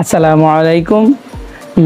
আসসালামু আলাইকুম।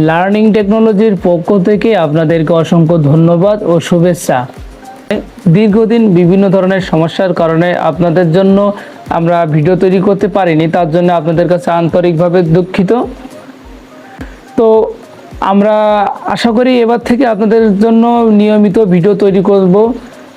লার্নিং টেকনোলজির পক্ষ থেকে আপনাদেরকে অসংখ্য ধন্যবাদ ও শুভেচ্ছা। দীর্ঘদিন বিভিন্ন ধরনের সমস্যার কারণে আপনাদের জন্য আমরা ভিডিও তৈরি করতে পারিনি, তার জন্য আপনাদের কাছে আন্তরিকভাবে দুঃখিত। তো আমরা আশা করি এবার থেকে আপনাদের জন্য নিয়মিত ভিডিও তৈরি করব।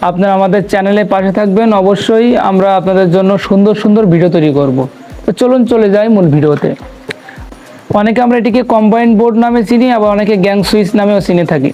আপনারা আমাদের চ্যানেলে পাশে থাকবেন, অবশ্যই আমরা আপনাদের জন্য সুন্দর সুন্দর ভিডিও তৈরি করব। তো চলুন চলে যাই মূল ভিডিওতে। অনেকে আমরা এটিকে কম্বাইন বোর্ড নামে চিনি, আবার অনেকে গ্যাং সুইচ নামেও চিনে থাকি।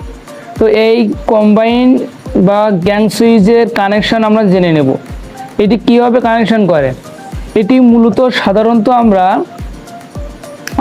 তো এই কম্বাইন বা গ্যাং সুইচের কানেকশন আমরা জেনে নেব। এটি কীভাবে কানেকশন করে? এটি মূলত সাধারণত আমরা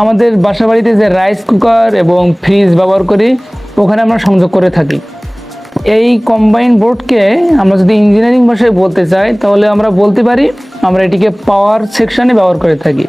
আমাদের বাসা বাড়িতে যে রাইস কুকার এবং ফ্রিজ ব্যবহার করি, ওখানে আমরা সংযোগ করে থাকি। এই কম্বাইন বোর্ডকে আমরা যদি ইঞ্জিনিয়ারিং ভাষায় বলতে চাই, তাহলে আমরা বলতে পারি, আমরা এটিকে পাওয়ার সেকশানে ব্যবহার করে থাকি।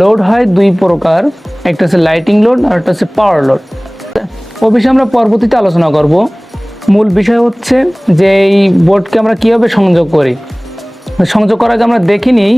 লোড হয় দুই প্রকার, একটা হচ্ছে লাইটিং লোড আর একটা হচ্ছে পাওয়ার লোড ও বিষয়ে আমরা পরবর্তীতে আলোচনা করব। মূল বিষয় হচ্ছে যে এই বোর্ডকে আমরা কীভাবে সংযোগ করি। সংযোগ করার আগে আমরা দেখে নিই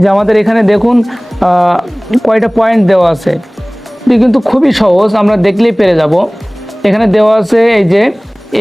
যে আমাদের এখানে দেখুন কয়টা পয়েন্ট দেওয়া আছে। কিন্তু খুবই সহজ, আমরা দেখলেই পেরে যাব। এখানে দেওয়া আছে এই যে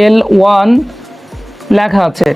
এল ওয়ান লেখা আছে।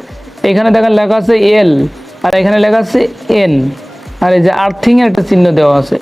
এখানে দেখেন লেখা আছে এল আর এখানে লেখা আছে এন আর এই যে আর্থিং এর একটা চিহ্ন দেওয়া আছে।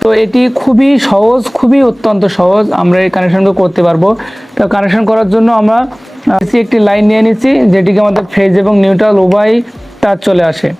তো এটি খুবই সহজ, খুবই অত্যন্ত সহজ। আমরা এই কানেকশনটা করতে পারব। তো কানেকশন করার জন্য আমরা AC একটি লাইন নিয়ে নিচ্ছি, যেটিকে আমাদের ফেজ এবং নিউট্রাল উভয় তার চলে আসে।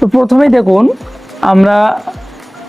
তো- প্রথমেই দেখুন, আমরা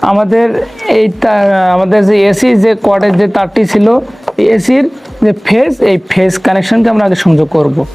আমাদের এই তার আমাদের যে এসি যে কোয়ার্ডের যে তারটি ছিল এসির যে ফেজ এই ফেজ কানেকশনকে আমরা আগে সংযোগ করব।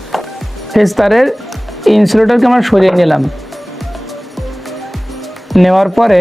ফেজ তারের ইনসুলেটরকে আমরা সরিয়ে নিলাম। নেওয়ার পরে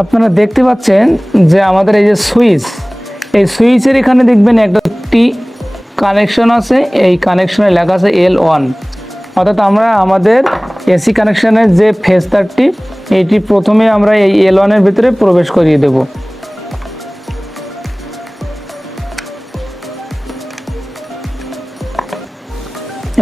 আপনারা দেখতে পাচ্ছেন যে আমাদের এই যে সুইচ, এই সুইচের এখানে দেখবেন একটা কানেকশন আছে, এই কানেকশনে লেখা আছে এল ওয়ান অর্থাৎ আমরা আমাদের এসি কানেকশনের যে ফেজ তারটি এইটি প্রথমে আমরা এই এল ওয়ানের ভিতরে প্রবেশ করিয়ে দেব।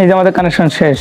এই যে আমাদের কানেকশন শেষ।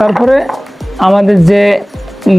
তারপরে আমাদের যে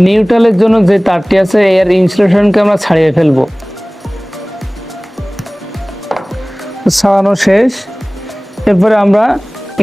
নিউট্রালের জন্য যে তারটি আছে, এর ইনসুলেশনকে আমরা ছাড়িয়ে ফেলব। ছাড়ানো শেষ। এরপরে আমরা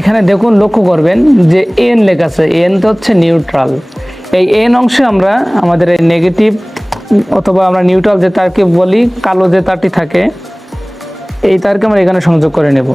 এখানে দেখুন, লক্ষ্য করবেন যে এন লেখা আছে। এন তো হচ্ছে নিউট্রাল এই এন অংশে আমরা আমাদের এই নেগেটিভ অথবা আমরা নিউট্রাল যে তারকে বলি, কালো যে তারটি থাকে, এই তারকে আমরা এখানে সংযোগ করে নেব।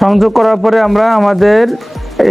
সংযোগ করার পরে আমরা আমাদের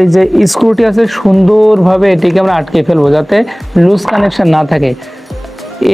এই যে স্ক্রুটি আছে, সুন্দরভাবে এটিকে আমরা আটকে ফেলব যাতে লুজ কানেকশন না থাকে।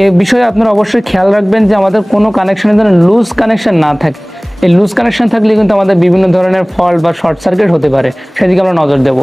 এ বিষয়ে আপনারা অবশ্যই খেয়াল রাখবেন যে আমাদের কোনো কানেকশনের জন্য লুজ কানেকশন না থাকে। এই লুজ কানেকশন থাকলে কিন্তু আমাদের বিভিন্ন ধরনের ফল্ট বা শর্ট সার্কিট হতে পারে। সেদিকে আমরা নজর দেব।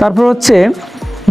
তারপর হচ্ছে,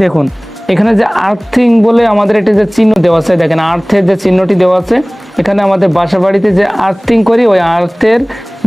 দেখুন, এখানে যে আর্থিং বলে আমাদের একটি যে চিহ্ন দেওয়া আছে, দেখেন আর্থের যে চিহ্নটি দেওয়া আছে, এখানে আমাদের বাসা বাড়িতে যে আর্থিং করি, ওই আর্থের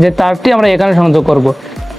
যে তারটি আমরা এখানে সংযোগ করব।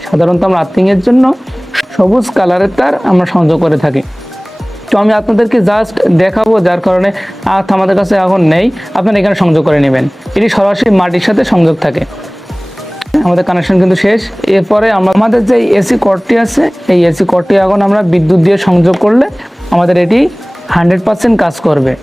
সাধারণত আমরা আর্থিংয়ের জন্য সবুজ কালারের তার আমরা সংযোগ করে থাকি। তো আমি আপনাদেরকে জাস্ট দেখাবো, যার কারণে আর্থ আমাদের কাছে এখন নেই। আপনারা এখানে সংযোগ করে নেবেন। এটি সরাসরি মাটির সাথে সংযোগ থাকে। আমাদের কানেকশন কিন্তু শেষ। এরপরে আমাদের যে এসি কর্ডটি আছে, এই এসি কর্ডটি এখন আমরা বিদ্যুৎ দিয়ে সংযোগ করলে আমাদের এটি হান্ড্রেড পার্সেন্ট কাজ করবে।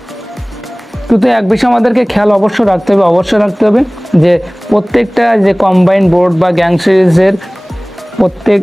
কিন্তু এক বিষয় আমাদেরকে খেয়াল অবশ্য রাখতে হবে, অবশ্যই রাখতে হবে যে প্রত্যেকটা যে কম্বাইন বোর্ড বা গ্যাং সিরিজের প্রত্যেক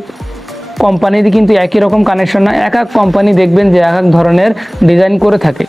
কোম্পানির কিন্তু একই রকম কানেকশন না। এক এক কোম্পানি দেখবেন যে এক এক ধরনের ডিজাইন করে থাকে।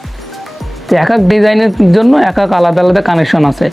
এক এক ডিজাইনের জন্য এক এক আলাদা আলাদা কানেকশন আছে।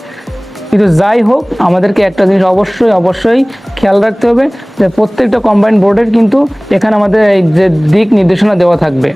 কিন্তু যাই হোক, আমাদেরকে একটা জিনিস অবশ্যই অবশ্যই খেয়াল রাখতে হবে যে প্রত্যেকটা কম্বাইন বোর্ডের কিন্তু এখানে আমাদের এই যে দিক নির্দেশনা দেওয়া থাকবে।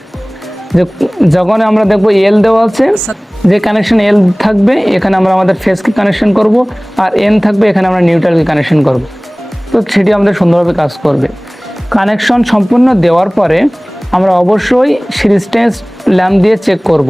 যে যখন আমরা দেখব এল দেওয়া আছে, যে কানেকশন এল থাকবে, এখানে আমরা আমাদের ফেসকে কানেকশন করব আর এন থাকবে, এখানে আমরা নিউট্রালকে কানেকশন করব। তো সেটি আমাদের সুন্দরভাবে কাজ করবে। কানেকশন সম্পূর্ণ দেওয়ার পরে আমরা অবশ্যই সিরিস্টেন্স ল্যাম্প দিয়ে চেক করব।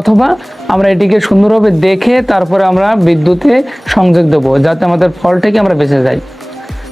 অথবা আমরা এটিকে সুন্দরভাবে দেখে তারপরে আমরা বিদ্যুতে সংযোগ দেবো, যাতে আমাদের ফল থেকে আমরা বেঁচে যাই।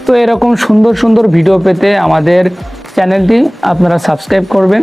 তো এরকম সুন্দর সুন্দর ভিডিও পেতে আমাদের চ্যানেলটি আপনারা সাবস্ক্রাইব করবেন।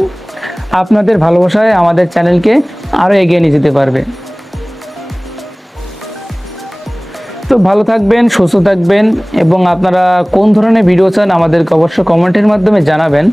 আপনাদের ভালোবাসায় আমাদের চ্যানেলকে আরও এগিয়ে নিয়ে যেতে পারবে। তো ভালো থাকবেন, সুস্থ থাকবেন এবং আপনারা কোন ধরনের ভিডিও চান আমাদেরকে অবশ্যই কমেন্টের মাধ্যমে জানাবেন।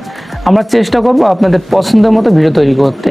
আমরা চেষ্টা করব আপনাদের পছন্দের মতো ভিডিও তৈরি করতে।